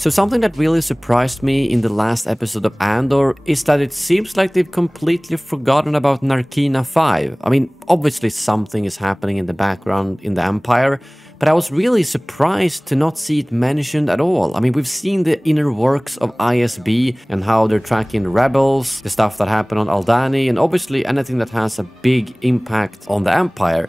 So something that really surprised me in the last episode of Andor is that it seems like they've completely forgotten about Narkina 5. I mean, obviously something is happening in the background in the Empire, but I was really surprised to not see it mentioned at all. I mean, we've seen the inner works of ISB and how they're tracking rebels, the stuff that happened on Aldhani, and obviously anything that has a big impact on the Empire.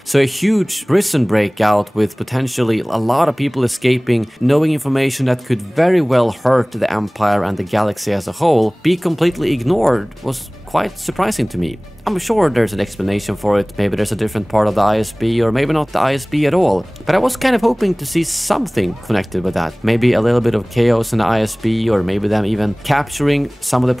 So a huge prison breakout with potentially a lot of people escaping, knowing information that could very well hurt the Empire and the galaxy as a whole, be completely ignored was quite surprising to me. I'm sure there's an explanation for it, maybe there's a different part of the ISB or maybe not the ISB at all, but I was kind of hoping to see something connected with that. Maybe a little bit of chaos in the ISB or maybe them even capturing some of the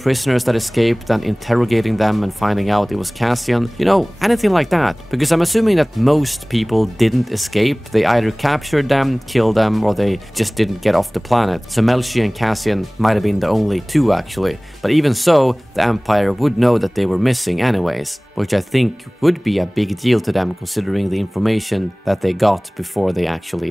prisoners that escaped and interrogating them and finding out it was Cassian. You know, anything like that. Because I'm assuming that most people didn't escape. They either captured them, killed them, or they just didn't get off the planet. So Melshi and Cassian might have been the only two actually. But even so, the Empire would know that they were missing anyways, which I think would be a big deal to them considering the information that they got before they actually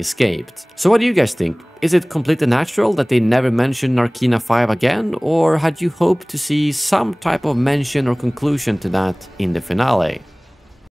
escaped. So what do you guys think? Is it completely natural that they never mentioned Narkina 5 again, or had you hoped to see some type of mention or conclusion to that in the finale?